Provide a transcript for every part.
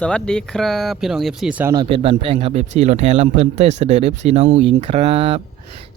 สวัสดีครับ พี่น้อง FC สาวน้อยเพชรบันแพงครับ FC รถแห่ลำเพลินเต้เสด็จ FC น้องอุ๋งอิงครับ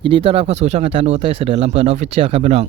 ยินดีต้อนรับเข้าสู่ช่องอาจารย์โอเต้เสด็จลำเพลินออฟฟิเชียลครับพี่น้อง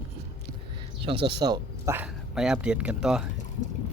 ช่องเศร้าๆไปไปอัปเดตกันต่อ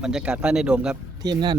บรรยากาศภายในโดมครับทีมงาน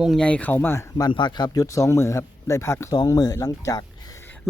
วงใหญ่เขามาบ้านพักครับยุดสองมือครับได้พักสองมือหลังจาก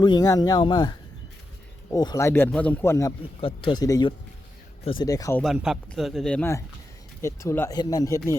ลุยงานเย่ามาโอ้หลายเดือนพอสมควรครับก็เธอสิได้ยุดเธอสิได้เขาบ้านพักเธอสิได้มาเฮ็ดธุระเฮ็ดนั่นเฮ็ดนี่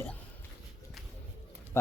ไป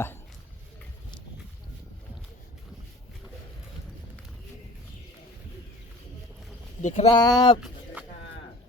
ดีครับ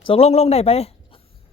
ส่งลงลงได้ไป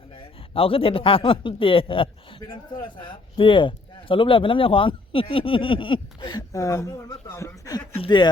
อันไหนเอาขึ้นเต็นทางเตี๋ยเป็นน้ำโทรศัพท์เตี๋ยสรุปแล้วเป็นน้ำยาขวางเออเมื่อมันมาตอบแล้วเตี๋ย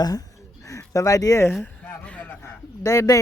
สบายดีค่าเท่านั้นราคาได้ได้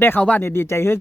ได้เข้าบ้านเนี่ยดีใจขึ้น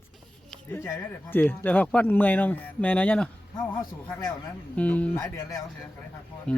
ดีใจไหมเดี๋ยวพักเตี๋ยได้พักผ่อนเมื่อยเนาะแม่เนาะเนี่ยเนาะเข้าเข้าสู่ครั้งแล้วนั้นอืมหลายเดือนแล้วใช่ไหมก็ได้พักผ่อนอื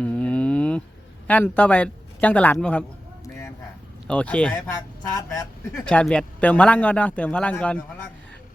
มงั้นต่อไปจ้างตลาดมั้งครับแมนค่ะ โอเคาศัยพักชาร์จแบตชาร์จแบตเติมพลังก่อนเนาะเติมพลังก่อนเติมพลัง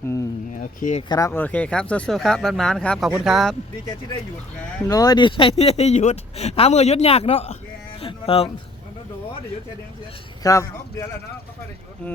อืมโอเคครับโอเคครับสู้ๆครับบ้านหมานครับขอบคุณครับดีใจที่ได้หยุดนะโน้ยดีใจที่ได้หยุดหามือหยุดยากเนาะ แกมันครับมันมันโดดเดี๋ยวหยุดเสียเดือนเสียครับหกเดือนแล้วเนาะก็ค่อยได้หยุดอื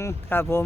มครับผม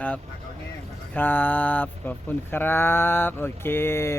ครับพักเอาแห้งพักเอาคแห้งรับขอบคุณครับ โอเค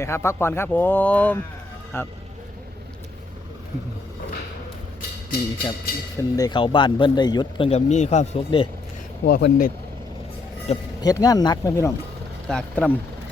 ครับพักผ่อนครับผม ครับ นี่ครับเพิ่นได้เข้าบ้านเพิ่นได้หยุดเพิ่นก็มีความสุขเด้เพราะว่าเพิ่นได้แบบเฮ็ดงานหนักนะพี่น้องตากตร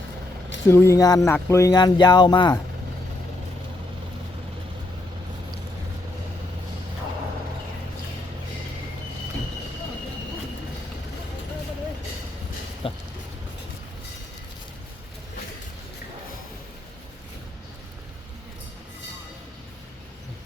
ำสิลุยงานหนักลุยงานยาวมา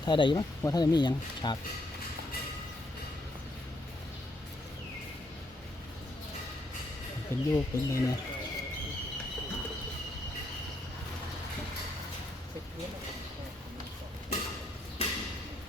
ถ้าได้มั้ยว่าถ้าจะมียังฉากเป็นอยูเป็นอะไรเนี่ย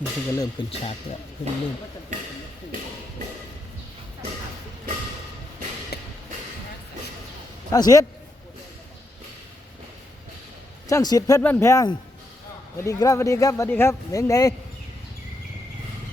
นี่เพิ่งก็เริ่มเป็นฉากแล้วเพิ่งเริ่มช่างสิทธิ์ช่างสิทธิ์เพชรบ้านแพง สวัสดีครับสวัสดีครับสวัสดีครับเลี้ยงเด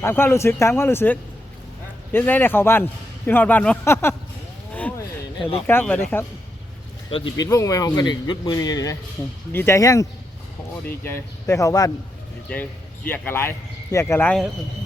ถามความรู้สึกถามความรู้สึกเลี้ยงเดได้เข้าบ้านพี่นอดบ้านวะสวัสดีครับสวัสดีครับเราจิปิดวงไหมเขาก็ดึกยุดมือนี่นี่ไหมดีใจแห้งโอ้ดีใจได้เข้าบ้านดีใจเรียกอะไรเรียกกระไร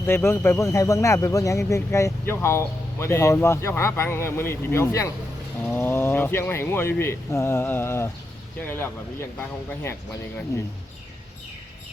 ได้เบิ้งไปเบิ้งให้เบิ้งหน้าไปเบิ้งหยังใกล้ยกเขามื่อเดี๋ยวเขาบ่ยกขาปังเออมื่อนี้ที่เบียวเฟี้ยงๆอ๋อเบียวเฟี้ยงมาแห่งงัวอยู่พี่เออเออเออเฟี้ยงอะไรแล้วแบบนี้ยังตาคงก็แหกมาเองเลยอืม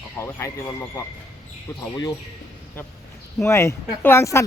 เอาขาไปขายเต็มมันมากอกผู้ถอมาอยู่ครับห่วยวางสั่น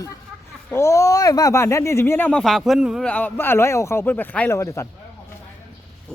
โอ้ยมาบ้านแทนที่สิมีแนวมาฝากเพิ่นเอาบ้าร้อยเอาเขาเพิ่นไปขายแล้วว่าเดี๋ยวสั่นเอ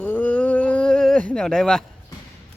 อแนวใดวะ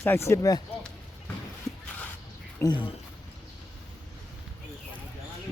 สร้างชิดไหมอืม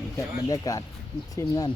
นี่ครับบรรยากาศทีมงาน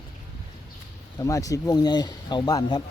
สามารถชิดวงใหญ่เข้าบ้านครับ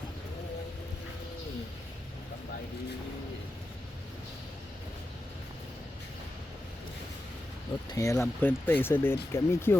รถแห่ลำเพลินเต้ยเสด็จกับมีคิว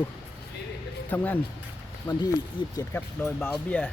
ทำงานวันที่ 27 ครับ โดยบาวเบียร์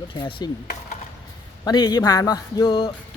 รถแห่ซิ่ง วันที่ยี่ผ่านมาอยู่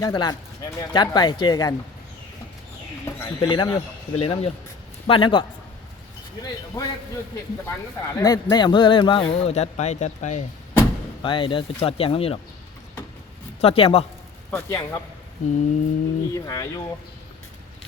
ย่างตลาดแม่นๆจัดไปเจอกันไปเรียนน้ำอยู่ไปเรียนน้ำอยู่ บ้านยังเกาะอยู่ในอำเภออยู่เขตตะบันก็ตลาดเลยในในอำเภอเลยมั้โอ้จัดไปจัดไป ไปเดี๋ยวไปสอดแจงน้ำอยู่หรอกสอดแจงป่ะก็แจ้งครับอืมที่หาอยู่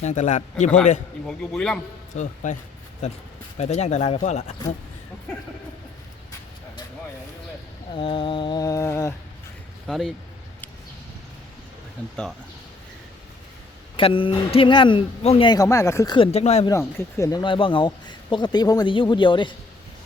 ย่างตลาดยี่พกเลยยิมผมอยู่บุรีรัมย์เออไปสันไปแต่ย่างตลาดกับพ่อละเอ่อตอนนี้กันต่อกันทีมงานวงใหญ่เขามากก็คือเขื่อนจักหน้อยพี่น้องคือเขื่อนจักหน้อยบ่เหงาปกติผมก็สิอยู่ผู้เดียวเดิ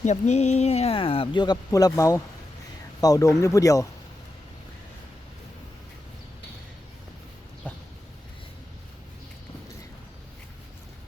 เงียบเงียบอยู่กับผู้รับเหมาเป่าโดมอยู่ผู้เดียว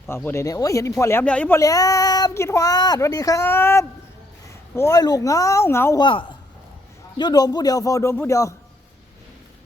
พอผู้ใดเนี่ยโอ้ยเห็นอีพ่อแหลมแล้วอีพ่อแหลมกินฮวาดสวัสดีครับโอ้ยลูกเงาเงาว่ะอยู่โดมผู้เดียวเฝ้าโดมผู้เดียว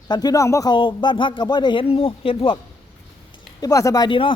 กันพี่น้องบ่เขาบ้านพักกับบ่ได้เห็นมูเห็นพวกที่บ้านสบายดีเนาะ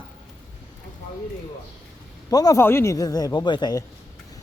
ผมก็เฝ้าอยู่นี่เฉยผมบ่ไปใส่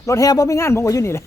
รถแห่บ่มีงานผมก็อยู่นี่เลย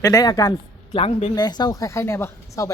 เป็นไดอาการหลังเป็นไดเศร้าใครๆแน่บ่เศร้าไป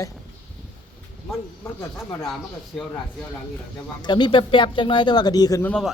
มันมันก็ธรรมดา มันก็เสียวหน้าเสียวหลังนี่แหละแต่ว่ามันก็มีแป๊บๆจังน้อยแต่ว่าก็ดีขึ้นแมันบ่บ่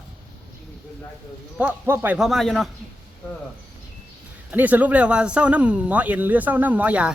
เป็นไรเติมอยู่เพราะเพราะไปเพราะมาอยู่เนาะเอออันนี้สรุปแล้วว่าเศร้าน้ำหมอเอ็นหรือเศร้าน้ำหมอยา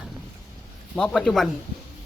หมอปัจจุบัน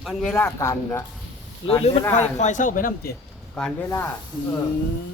มันเวลาการนะหรือหรือมันคอยการเวลาคอยเศร้าไปน้ำเจการเวลาอืเออ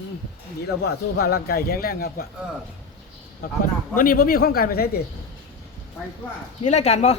มดีแล้วพ่อสู้พาร่างกายแข็งแรงครับพ่อเออพักผ่อนเอาหน้าวันนี้ผมมีโครงการไปใช้ติไปว่ามีรายการบ่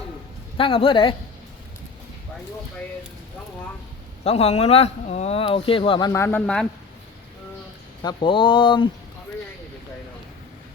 ทางอำเภอใดไปโยกไปท้อง ห้องสองห้องมันวะอ๋อโอเคพ่อมันมันมันมันเออครับผมเขาไม่ไงไปใส่เนาะ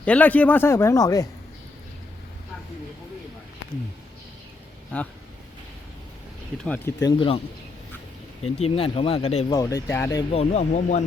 เห็นแล้วขี่มอเตอร์ไซค์ออกไปข้างนอกดิน้ำที่นี่เขามีมาเอาคิดฮอดคิดถึงพี่น้อง เห็นทีมงานเขามาก็ได้เว้าได้จาได้เว้าน่วมหัวมวน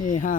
นี่ห้า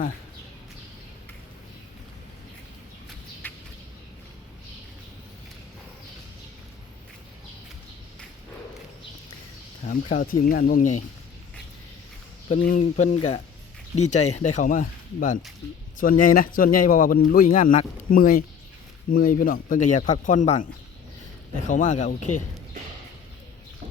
ถามข่าวทีมงานวงใหญ่เพิ่นเพิ่นก็ดีใจได้เข้ามาบ้านส่วนใหญ่นะส่วนใหญ่เพราะว่าเพิ่นลุยงานหนักเมื่อยเมื่อยพี่น้องเพิ่นก็อยากพักผ่อนบ้างแต่เขามากอะโอเค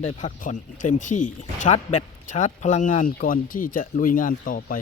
ได้พักผ่อนเต็มที่ชาร์จแบตชาร์จพลังงานก่อนที่จะลุยงานต่อไป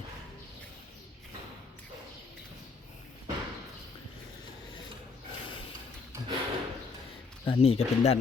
ด้านนี้ก็เป็นด้าน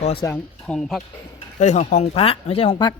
ก่อสร้างห้องพัก เอ้ยห้องพระไม่ใช่ห้องพัก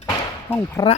ห้องพระ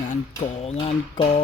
งานก่องานก่อ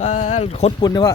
ว่าขดปุ่นเลยว่า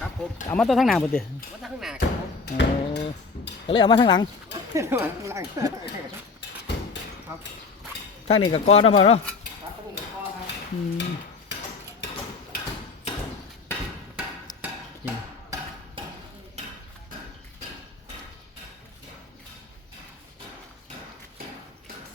ครับผมเอามาตั้งทางหน้าปุ่นดิมาทางหน้าครับผมโอ้ก็เลยเอามาทางหลังมาทางหลังทางนี้กับก้อนเนาะพ่อเนาะครับผมพอครับอืมโอเค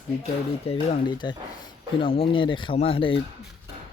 ดีใจดีใจพี่น้องดีใจพี่น้องวงนี้ได้เข้ามาได้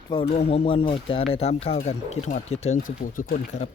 เว้าร่วมหัวมวลเว้าจาได้ทำข้าวกันคิดหอดคิดถึงสุภูสุคนครับ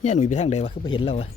เนี่ยหนุ่ยไปทางใดวะคือไปเห็นเราวะ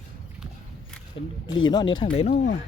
เป็นหลีนาะเนี่ยทางใดเนาะ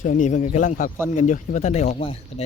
ช่วงนี้เพิ่นกำลังพักผ่อนกันอยู่ยังบ่ทันได้ออกมาปานใด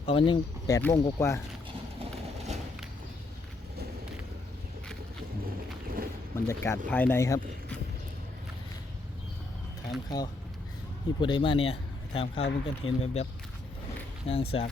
เพราะมันยังแปดโมงกว่าบรรยากาศภายในครับ ถามข้าวมีผู้ใดมาเนี่ย ถามข่าวมันก็เห็นแบบ ย่างสาก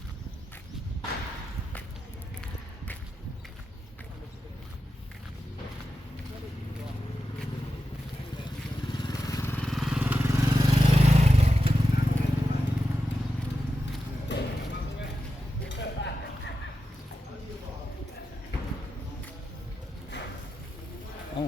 เอ้า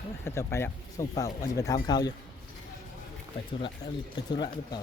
เอ้ยเขาจะไปอะส่งเปล่าว่าจะไปถามข่าวอยู่ ไปธุระไปธุระหรือเปล่า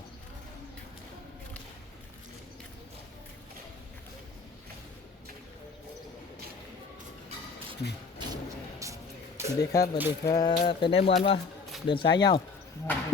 สวัสดีครับสวัสดีครับ เป็นได้มวนวะเดินสายเงา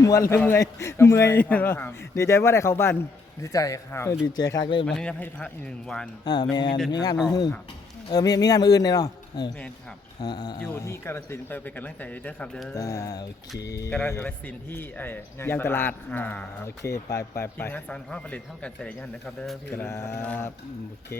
มวนหรือเมื่อยเมื่อยเห็นปะดีใจว่าได้เข้าบ้านดีใจครับเออดีใจคักเลยวัมั้นยนี้ให้พักอีกหนึ่งวันอ่าแมนล้วก็มีงานเดิมือทฮื้อครับเออมีมีงานมืออื่นเลยเนาะเออแมนครับอ่าอ่าอยู่ที่กาฬสินธุ์ไปเป็นกำลังใจเด้อครับเด้ออ่าโอเคกาฬกาฬสินธุ์ที่ไอ้ยางตลาดคอ่ารับโอเคไปไปทีไปมงานสารพ่อผลิตเท่ากันแต่ยันนะครับเด้อพี่คลุรังครับพี่น้องบอืมโอเค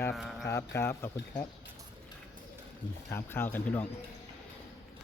ครับครับครับขอบคุณครับอืม ถามข้าวกันพี่น้อง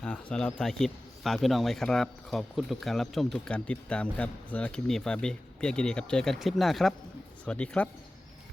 อ่าสำหรับถ่ายคลิปฝากพี่น้องไว้ครับ ขอบคุณทุกการรับชมทุกการติดตามครับสำหรับคลิปนี้ฝากพี่เปียกิดีครับ เจอกันคลิปหน้าครับ สวัสดีครับ